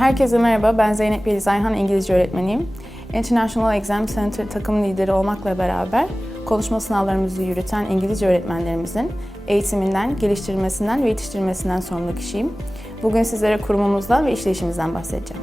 Herkese merhaba, ben Zeynep Yeliz Ayhan, İngilizce öğretmeniyim. International Exam Center takım lideri olmakla beraber konuşma sınavlarımızı yürüten İngilizce öğretmenlerimizin eğitiminden, geliştirmesinden ve yetiştirmesinden sorumlu kişiyim. Bugün sizlere kurumumuzdan ve işleyişimizden bahsedeceğim.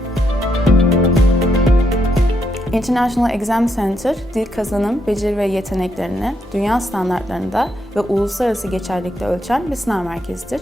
International Exam Center, dil kazanım, beceri ve yeteneklerini dünya standartlarında ve uluslararası geçerlilikte ölçen bir sınav merkezidir.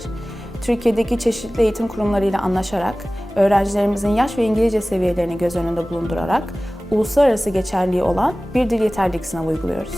Türkiye'deki çeşitli eğitim kurumlarıyla anlaşarak, öğrencilerimizin yaş ve İngilizce seviyelerini göz önünde bulundurarak uluslararası geçerliği olan bir dil yeterlilik sınavı uyguluyoruz.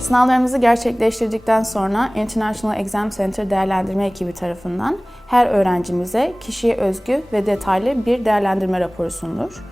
Sınavlarımızı gerçekleştirdikten sonra International Exam Center değerlendirme ekibi tarafından her öğrencimize kişiye özgü ve detaylı bir değerlendirme raporu sunulur.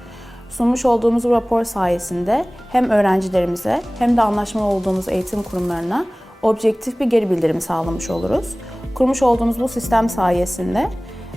Sunmuş olduğumuz rapor sayesinde hem öğrencilerimize hem de anlaşmalı olduğumuz eğitim kurumlarına objektif bir geri bildirim sağlamış oluruz. Kurmuş olduğumuz bu sistem sayesinde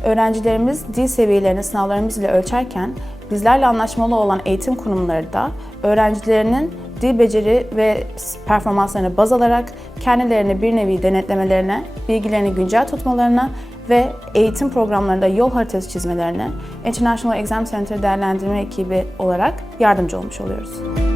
öğrencilerimiz dil seviyelerini sınavlarımız ile ölçerken bizlerle anlaşmalı olan eğitim kurumları da öğrencilerinin dil beceri ve performanslarını baz alarak kendilerini bir nevi denetlemelerine, bilgilerini güncel tutmalarına ve eğitim programlarında yol haritası çizmelerine International Exam Center değerlendirme ekibi olarak yardımcı olmuş oluyoruz.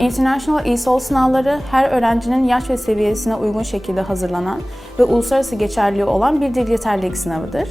International ESOL sınavları her öğrencinin yaş ve seviyesine uygun şekilde hazırlanan ve uluslararası geçerliği olan bir dil yeterlilik sınavıdır.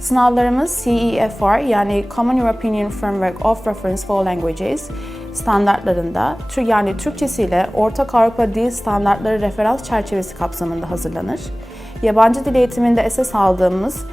Sınavlarımız CEFR yani Common European Framework of Reference for Languages standartlarında, yani Türkçesiyle Ortak Avrupa Dil Standartları Referans Çerçevesi kapsamında hazırlanır. Yabancı dil eğitiminde esas aldığımız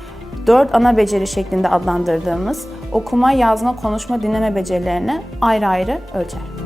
dört ana beceri şeklinde adlandırdığımız okuma, yazma, konuşma, dinleme becerilerini ayrı ayrı ölçer.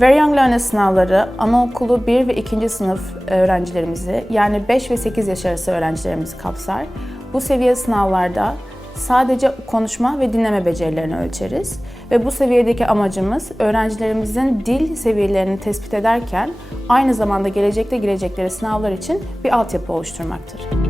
Very Young Learner sınavları anaokulu 1 ve 2. sınıf öğrencilerimizi yani 5 ve 8 yaş arası öğrencilerimizi kapsar. Bu seviye sınavlarda sadece konuşma ve dinleme becerilerini ölçeriz ve bu seviyedeki amacımız öğrencilerimizin dil seviyelerini tespit ederken aynı zamanda gelecekte girecekleri sınavlar için bir altyapı oluşturmaktır.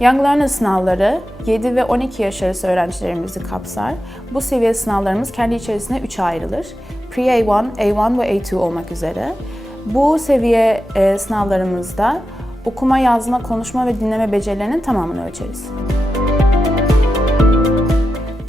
Young Learner sınavları 7 ve 12 yaş arası öğrencilerimizi kapsar. Bu seviye sınavlarımız kendi içerisinde 3'e ayrılır. Pre-A1, A1 ve A2 olmak üzere. Bu seviye e, sınavlarımızda okuma, yazma, konuşma ve dinleme becerilerinin tamamını ölçeriz.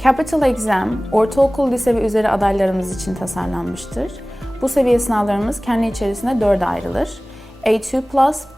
Capital Exam, ortaokul, lise ve üzeri adaylarımız için tasarlanmıştır. Bu seviye sınavlarımız kendi içerisinde 4'e ayrılır. A2+,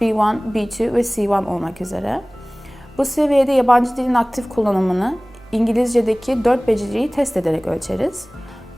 B1, B2 ve C1 olmak üzere. Bu seviyede yabancı dilin aktif kullanımını İngilizce'deki 4 beceriyi test ederek ölçeriz.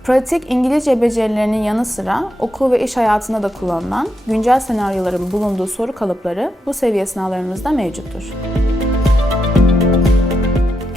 Pratik İngilizce becerilerinin yanı sıra okul ve iş hayatında da kullanılan güncel senaryoların bulunduğu soru kalıpları bu seviye sınavlarımızda mevcuttur.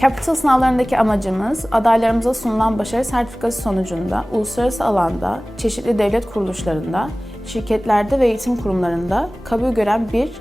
Capital sınavlarındaki amacımız adaylarımıza sunulan başarı sertifikası sonucunda uluslararası alanda, çeşitli devlet kuruluşlarında, şirketlerde ve eğitim kurumlarında kabul gören bir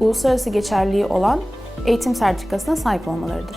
uluslararası geçerliği olan eğitim sertifikasına sahip olmalarıdır.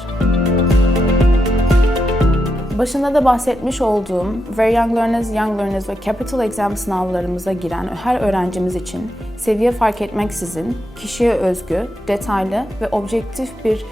Başında da bahsetmiş olduğum Very Young Learners, Young Learners ve Capital Exam sınavlarımıza giren her öğrencimiz için seviye fark etmeksizin kişiye özgü, detaylı ve objektif bir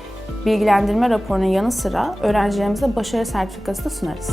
bilgilendirme raporunun yanı sıra öğrencilerimize başarı sertifikası da sunarız.